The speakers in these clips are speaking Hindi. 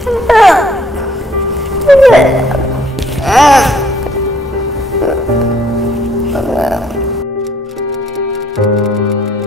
啊！啊！啊！啊！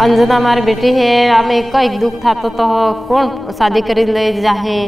अंजना हमारी बेटी है आम एक एक दुख था तो तो कौन शादी कर ले जाहे?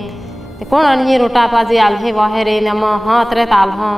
ते कौन अनिए रोटा पाजी आल है वह रे, नम हाँ अतरे ताल हाँ।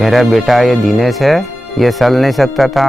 मेरा बेटा ये दिनेश है, ये चल नहीं सकता था।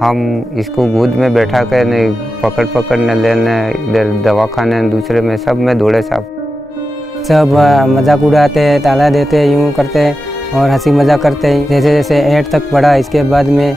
हम इसको गोद में बैठा कर नहीं पकड़ पकड़ लेने इधर दवाखाने दूसरे में सब में दौड़े साहब। सब मज़ाक उड़ाते, ताला देते, यूँ करते और हँसी मज़ाक करते। जैसे जैसे एट तक पढ़ा, इसके बाद में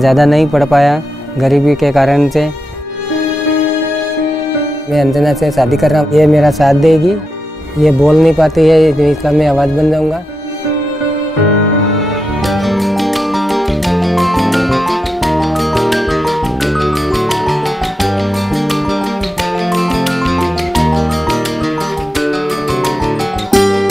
ज़्यादा नहीं पढ़ पाया गरीबी के कारण से। मैं अंजना से शादी कर रहा हूँ। ये मेरा साथ देगी। ये बोल नहीं पाती है इसका मैं आवाज़ बन जाऊँगा।